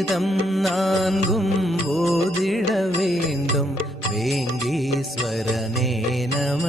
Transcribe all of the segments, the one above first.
வேதம் நான்கும் ஓதிட வேண்டும் வேங்கீஸ்வரனே நம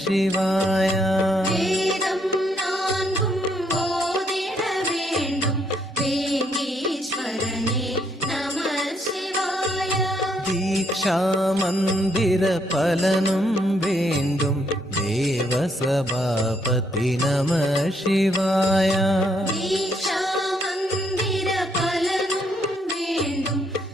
சிவாயா தீக்ஷாமந்திர பலனும் வேண்டும். தேவசபாபதி நம சிவாயா.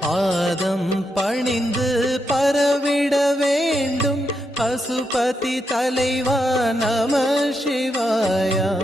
பாதம் பணிந்து பரவிட வேண்டும். பசுபதி தலைவா நம சிவாயா.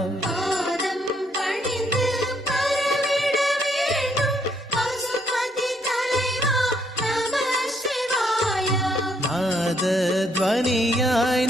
ധ്വനിയായി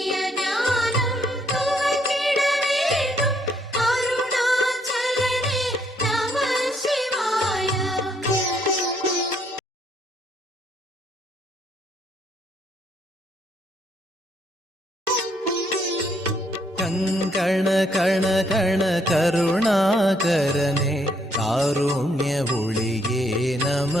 கங்கண கண கண கருணாகரனே. காருண்ய ஒளியே நம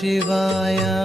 சிவாயா.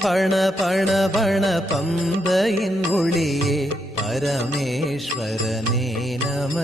பண பண பண பம்பையின் ஒளியே. பரமேஸ்வரனே நம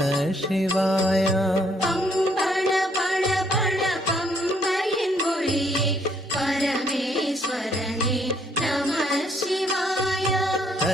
சிவாயா.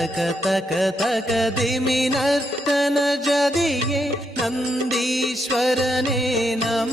ತಕ ತಕ ತಕ ದಿಮಿನರ್ತನ ಜದಿಗೆ ನಂದೀಶ್ವರನೇ ನಮ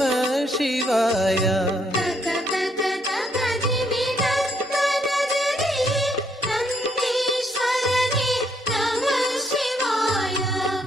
ಶಿವಾಯ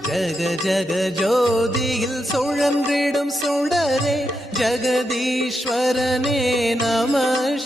ஜக ஜக ஜோதியில் சுழன்றிடும் சுடரே ஜெகதீஸ்வரனே நம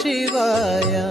சிவாயா.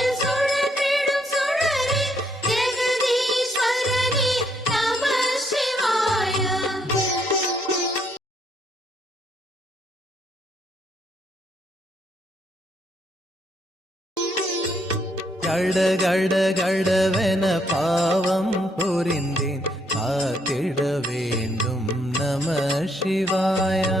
கட கட கடவென பாவம் புரிந்தேன். காத்திட வேண்டும் நம சிவாயா.